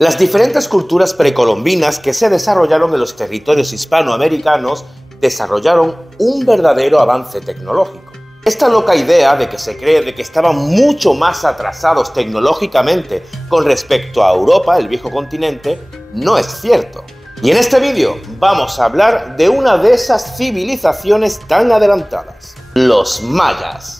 Las diferentes culturas precolombinas que se desarrollaron en los territorios hispanoamericanos desarrollaron un verdadero avance tecnológico. Esta loca idea de que se cree de que estaban mucho más atrasados tecnológicamente con respecto a Europa, el viejo continente, no es cierto. Y en este vídeo vamos a hablar de una de esas civilizaciones tan adelantadas, los mayas.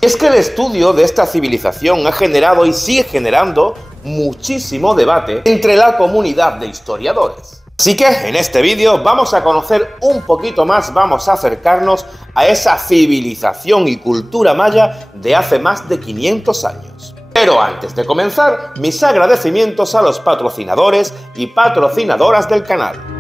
Es que el estudio de esta civilización ha generado y sigue generando muchísimo debate entre la comunidad de historiadores. Así que en este vídeo vamos a conocer un poquito más, vamos a acercarnos a esa civilización y cultura maya de hace más de 500 años. Pero antes de comenzar, mis agradecimientos a los patrocinadores y patrocinadoras del canal.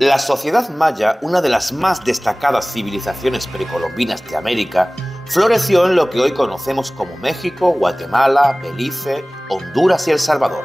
La sociedad maya, una de las más destacadas civilizaciones precolombinas de América, floreció en lo que hoy conocemos como México, Guatemala, Belice, Honduras y El Salvador.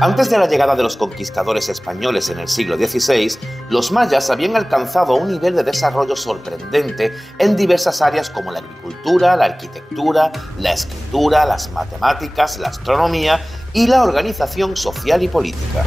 Antes de la llegada de los conquistadores españoles en el siglo XVI, los mayas habían alcanzado un nivel de desarrollo sorprendente en diversas áreas como la agricultura, la arquitectura, la escritura, las matemáticas, la astronomía y la organización social y política.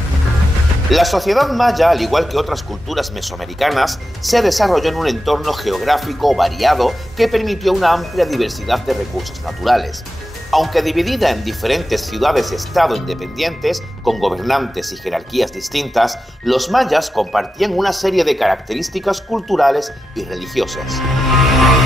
La sociedad maya, al igual que otras culturas mesoamericanas, se desarrolló en un entorno geográfico variado que permitió una amplia diversidad de recursos naturales. Aunque dividida en diferentes ciudades-estado independientes, con gobernantes y jerarquías distintas, los mayas compartían una serie de características culturales y religiosas.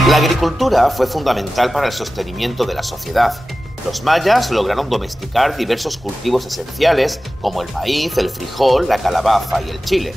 La agricultura fue fundamental para el sostenimiento de la sociedad, los mayas lograron domesticar diversos cultivos esenciales como el maíz, el frijol, la calabaza y el chile.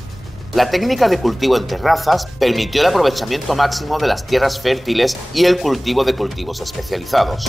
La técnica de cultivo en terrazas permitió el aprovechamiento máximo de las tierras fértiles y el cultivo de cultivos especializados.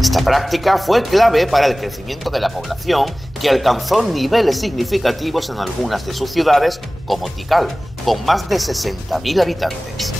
Esta práctica fue clave para el crecimiento de la población que alcanzó niveles significativos en algunas de sus ciudades como Tikal, con más de 60.000 habitantes.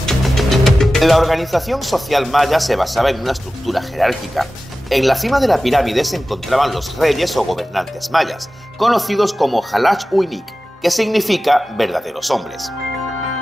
La organización social maya se basaba en una estructura jerárquica. En la cima de la pirámide se encontraban los reyes o gobernantes mayas, conocidos como Halach Uinik, que significa verdaderos hombres.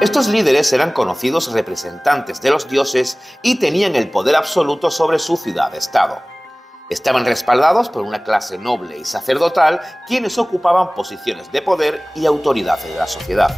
Estos líderes eran conocidos representantes de los dioses y tenían el poder absoluto sobre su ciudad-estado. Estaban respaldados por una clase noble y sacerdotal quienes ocupaban posiciones de poder y autoridad en la sociedad.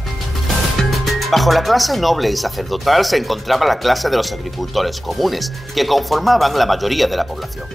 Bajo la clase noble y sacerdotal se encontraba la clase de los agricultores comunes, que conformaban la mayoría de la población.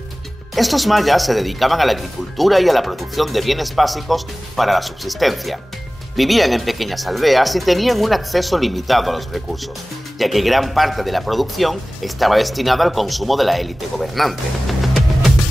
Estos mayas se dedicaban a la agricultura y a la producción de bienes básicos para la subsistencia. Vivían en pequeñas aldeas y tenían un acceso limitado a los recursos, ya que gran parte de la producción estaba destinada al consumo de la élite gobernante.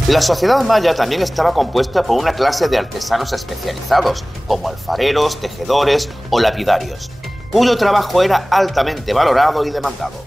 La sociedad maya también estaba compuesta por una clase de artesanos especializados, como alfareros, tejedores o lapidarios, cuyo trabajo era altamente valorado y demandado.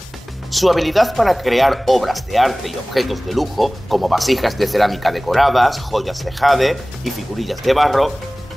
Su habilidad para crear obras de arte y objetos de lujo, como vasijas de cerámica decoradas, joyas de jade y figurillas de barro,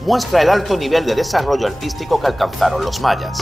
muestra el alto nivel de desarrollo artístico que alcanzaron los mayas.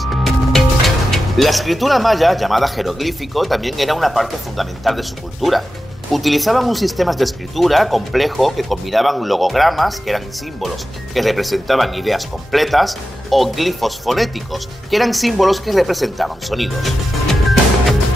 La escritura maya, llamada jeroglífico, también era una parte fundamental de su cultura, Utilizaban un sistema de escritura complejo que combinaban logogramas, que eran símbolos que representaban ideas completas, o glifos fonéticos, que eran símbolos que representaban sonidos.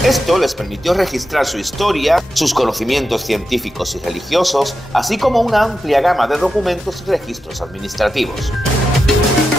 Esto les permitió registrar su historia, sus conocimientos científicos y religiosos, así como una amplia gama de documentos y registros administrativos.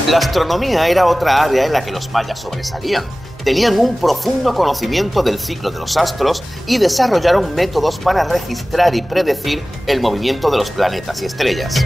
La astronomía era otra área en la que los mayas sobresalían, tenían un profundo conocimiento del ciclo de los astros y desarrollaron métodos para registrar y predecir el movimiento de los planetas y estrellas.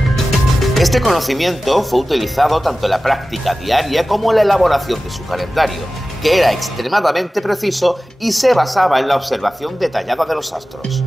Este conocimiento fue utilizado tanto en la práctica diaria como en la elaboración de su calendario, que era extremadamente preciso y se basaba en la observación detallada de los astros.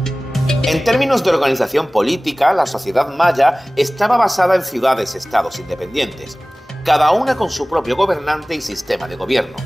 En términos de organización política, la sociedad maya estaba basada en ciudades-estados independientes, cada una con su propio gobernante y sistema de gobierno.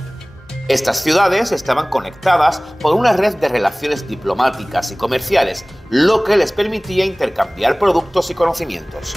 Estas ciudades estaban conectadas por una red de relaciones diplomáticas y comerciales, lo que les permitía intercambiar productos y conocimientos.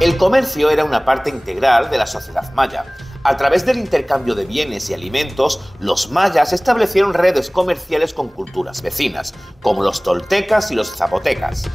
El comercio era una parte integral de la sociedad maya. A través del intercambio de bienes y alimentos, los mayas establecieron redes comerciales con culturas vecinas, como los toltecas y los zapotecas.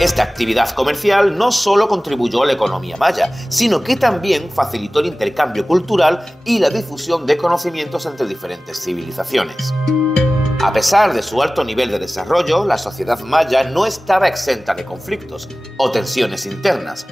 Esta actividad comercial no solo contribuyó a la economía maya, sino que también facilitó el intercambio cultural y la difusión de conocimientos entre diferentes civilizaciones. A pesar de su alto nivel de desarrollo, la sociedad maya no estaba exenta de conflictos o tensiones internas.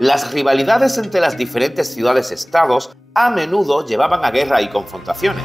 Las rivalidades entre las diferentes ciudades-estados a menudo llevaban a guerra y confrontaciones.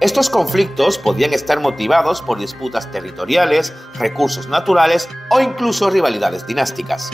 Estos conflictos podían estar motivados por disputas territoriales, recursos naturales o incluso rivalidades dinásticas.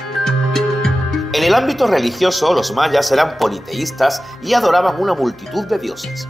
En el ámbito religioso, los mayas eran politeístas y adoraban una multitud de dioses.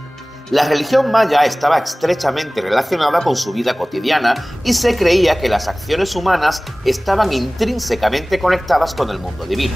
La religión maya estaba estrechamente relacionada con su vida cotidiana y se creía que las acciones humanas estaban intrínsecamente conectadas con el mundo divino.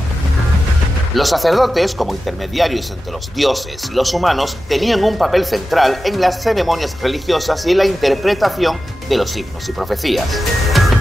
Los sacerdotes, como intermediarios entre los dioses y los humanos, tenían un papel central en las ceremonias religiosas y en la interpretación de los signos y profecías.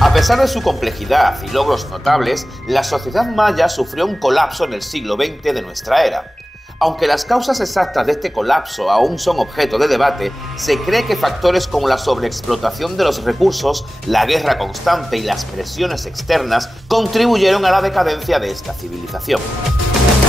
A pesar de su complejidad y logros notables, la sociedad maya sufrió un colapso en el siglo XX de nuestra era. Aunque las causas exactas de este colapso aún son objeto de debate, se cree que factores como la sobreexplotación de los recursos, la guerra constante y las presiones externas contribuyeron a la decadencia de esta civilización.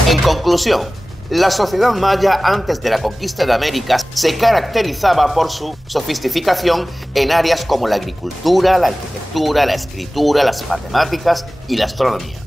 En conclusión, la sociedad maya antes de la conquista de América se caracterizaba por su sofisticación en áreas como la agricultura, la arquitectura, la escritura, las matemáticas y la astronomía.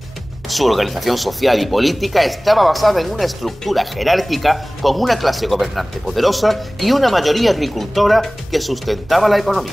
Su organización social y política estaba basada en una estructura jerárquica con una clase gobernante poderosa y una mayoría agricultora que sustentaba la economía.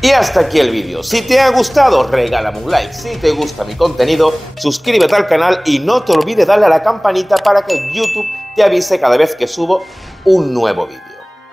Y hasta aquí el vídeo. Si te ha gustado, regálame un like. Si te gusta mi contenido, suscríbete al canal y no te olvides darle a la campanita para que YouTube te avise cada vez que subo un nuevo vídeo.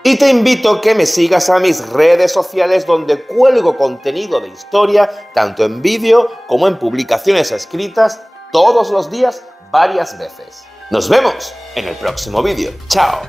Y te invito a que me sigas a mis redes sociales donde cuelgo contenido de historia, tanto en vídeo como en publicaciones escritas, todos los días, varias veces. Nos vemos en el próximo vídeo. ¡Chao!